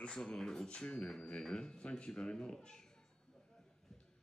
just having a little tune in here. Thank you very much.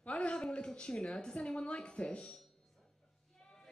While you're having a little tuna, does anyone like fish?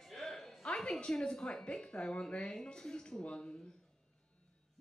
Yes. I think tunas are quite big though, aren't they? Not a little one.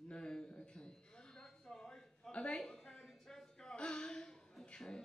No, okay. Are they? Ah, okay.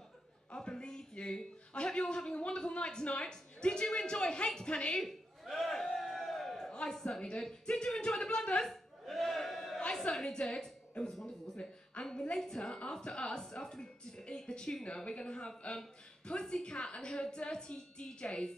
I believe you. I hope you're all having a wonderful night tonight. Did you enjoy Hate Penny? Yes. I certainly did. Did you enjoy the blunders? Yes. I certainly did. It was wonderful, wasn't it? And later, after us, after we eat the tuna, we're going to have um, Pussycat and her dirty DJs.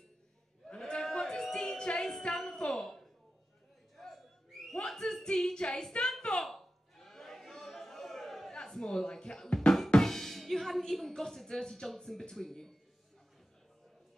And I don't. What does DJ stand for? What does DJ stand for? That's more like it. You, hadn't even got a Dirty Johnson between you.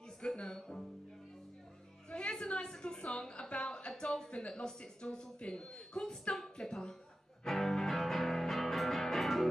He's good now. So here's a nice little song about a dolphin that lost its dorsal fin called Stump Flipper.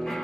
It's